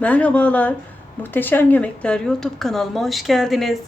Merhabalar, Muhteşem Yemekler YouTube kanalıma hoş geldiniz.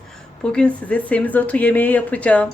Bugün size semizotu yemeği yapacağım.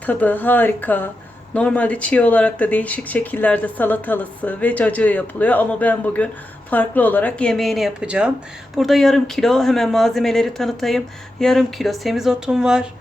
Tadı harika. Normalde çiğ olarak da değişik şekillerde salatalısı ve cacığı yapılıyor ama ben bugün farklı olarak yemeğini yapacağım. Burada yarım kilo hemen malzemeleri tanıtayım. Yarım kilo semizotum var.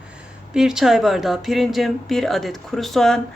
Bir çay bardağı pirincim, bir adet kuru soğan,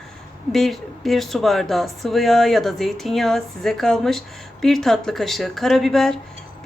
bir, bir su bardağı sıvı yağ ya da zeytinyağı size kalmış. Bir tatlı kaşığı karabiber,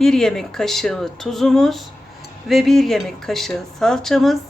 bir yemek kaşığı tuzumuz ve bir yemek kaşığı salçamız.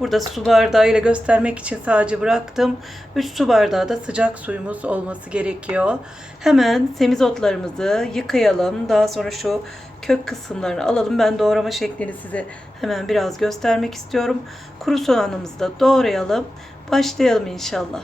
Burada su bardağı ile göstermek için sadece bıraktım. 3 su bardağı da sıcak suyumuz olması gerekiyor. Hemen semizotlarımızı yıkayalım. Daha sonra şu kök kısımlarını alalım. Ben doğrama şeklini size hemen biraz göstermek istiyorum. Kuru soğanımızı da doğrayalım. Başlayalım inşallah.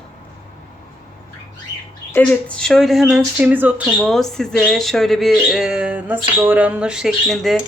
Evet, şöyle hemen semizotumu size şöyle bir e, nasıl doğranılır şeklinde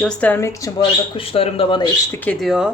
göstermek için bu arada kuşlarım da bana eşlik ediyor.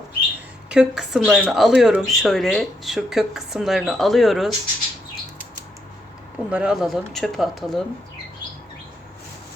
Kök kısımlarını alıyorum şöyle. Şu kök kısımlarını alıyoruz. Bunları alalım, çöpe atalım.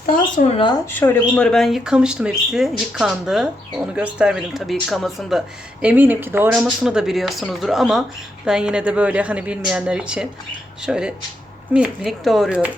Daha sonra şöyle bunları ben yıkamıştım hepsi. Yıkandı. Onu göstermedim tabii yıkamasını da. Eminim ki doğramasını da biliyorsunuzdur ama ben yine de böyle hani bilmeyenler için şöyle minik minik doğruyorum.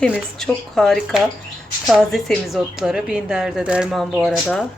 Temiz, çok harika. Taze semizotları. Bin derde derman bu arada.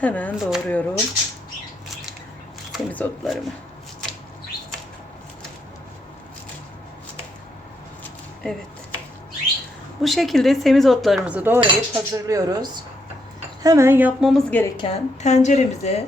Hemen doğruyorum. Semizotlarımı. Evet. Bu şekilde semizotlarımızı doğrayıp hazırlıyoruz. Hemen yapmamız gereken tenceremize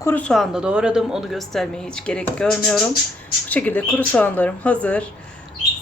kuru soğan da doğradım. Onu göstermeye hiç gerek görmüyorum. Bu şekilde kuru soğanlarım hazır.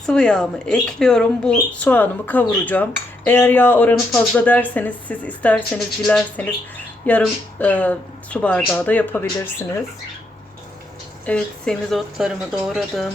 Sıvı yağımı ekliyorum. Bu soğanımı kavuracağım. Eğer yağ oranı fazla derseniz siz isterseniz dilerseniz yarım e, su bardağı da yapabilirsiniz. Evet semizotlarımı doğradım.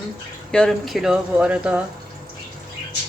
Yarım kilo bu arada.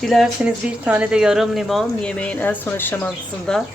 Dilerseniz bir tane de yarım limon yemeğin en son aşamasında.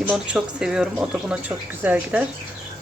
Limonu çok seviyorum. O da buna çok güzel gider.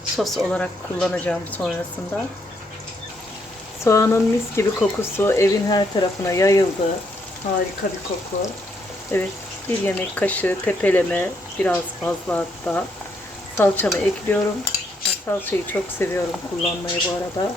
Sos olarak kullanacağım sonrasında. Soğanın mis gibi kokusu evin her tarafına yayıldı. Harika bir koku. Evet, bir yemek kaşığı tepeleme, biraz fazla hatta. Salçamı ekliyorum. Salçayı çok seviyorum kullanmayı bu arada.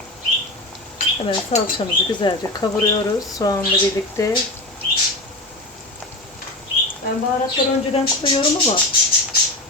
Hemen salçamızı güzelce kavuruyoruz soğanla birlikte. Ben baharatları önceden koyuyorum ama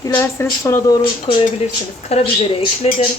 dilerseniz sona doğru koyabilirsiniz. Karabiberi ekledim.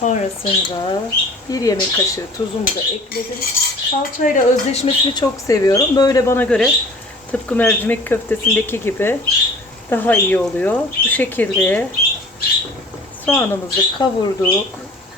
Sonrasında bir yemek kaşığı tuzumu da ekledim. Salçayla özleşmesini çok seviyorum. Böyle bana göre tıpkı mercimek köftesindeki gibi daha iyi oluyor. Bu şekilde soğanımızı kavurduk.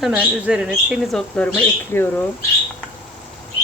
Hemen üzerine semizotlarımı ekliyorum.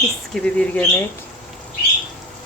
Mis gibi bir yemek.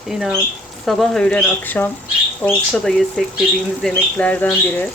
İnan sabah öğlen akşam olsa da yesek dediğimiz yemeklerden biri.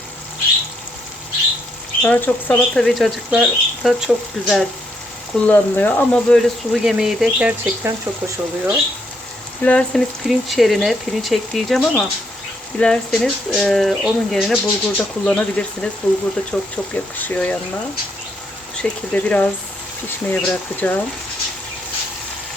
Daha çok salata ve cacıklar da çok güzel kullanılıyor. Ama böyle sulu yemeği de gerçekten çok hoş oluyor. Dilerseniz pirinç yerine pirinç ekleyeceğim ama dilerseniz e, onun yerine bulgur da kullanabilirsiniz. Bulgur da çok çok yakışıyor yanına. Bu şekilde biraz pişmeye bırakacağım.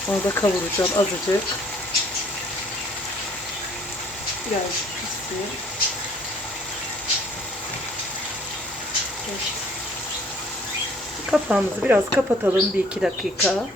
Onu da kavuracağım azıcık. Biraz pişsin. Kapağımızı biraz kapatalım bir iki dakika.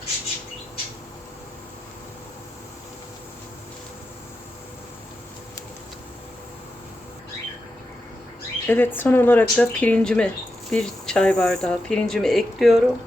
Evet son olarak da pirincimi bir çay bardağı pirincimi ekliyorum.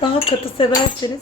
Daha katı severseniz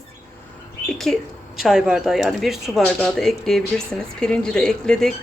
iki çay bardağı yani bir su bardağı da ekleyebilirsiniz. Pirinci de ekledik.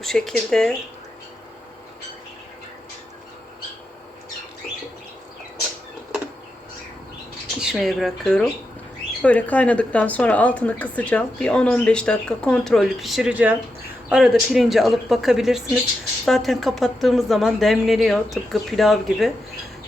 Bu şekilde pişmeye bırakıyorum. Böyle kaynadıktan sonra altını kısacağım. Bir 10-15 dakika kontrollü pişireceğim. Arada pirinci alıp bakabilirsiniz. Zaten kapattığımız zaman demleniyor tıpkı pilav gibi.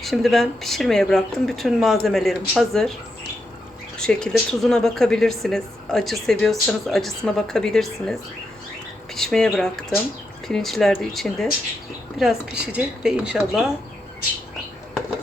Şimdi ben pişirmeye bıraktım. Bütün malzemelerim hazır. Bu şekilde tuzuna bakabilirsiniz. Acı seviyorsanız acısına bakabilirsiniz. Pişmeye bıraktım. Pirinçler de içinde. Biraz pişecek ve inşallah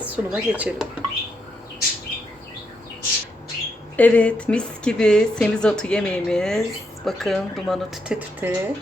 sunuma geçelim. Evet mis gibi semizotu yemeğimiz Bakın dumanı tüte tüte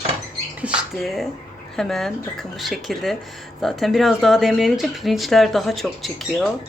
pişti. Hemen bakın bu şekilde. Zaten biraz daha demlenince pirinçler daha çok çekiyor.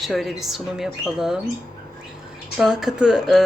Şöyle bir sunum yapalım. Daha katı e,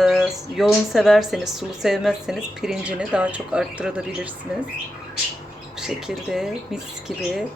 yoğun severseniz, sulu sevmezseniz pirincini daha çok arttırabilirsiniz. Bu şekilde mis gibi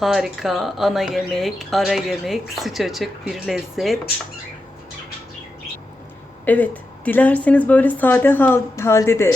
harika ana yemek, ara yemek, sıcacık bir lezzet. Evet, dilerseniz böyle sade hal, halde de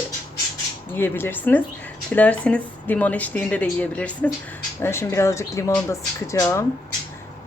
yiyebilirsiniz. Dilerseniz limon eşliğinde de yiyebilirsiniz. Ben şimdi birazcık limon da sıkacağım.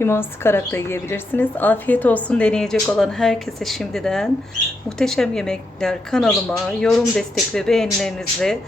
Limon sıkarak da yiyebilirsiniz. Afiyet olsun deneyecek olan herkese şimdiden Muhteşem Yemekler kanalıma yorum, destek ve beğenilerinizle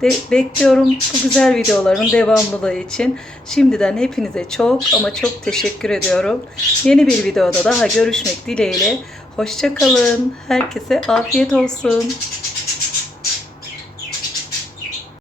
de bekliyorum bu güzel videoların devamlılığı için. Şimdiden hepinize çok ama çok teşekkür ediyorum. Yeni bir videoda daha görüşmek dileğiyle. Hoşçakalın. Herkese afiyet olsun.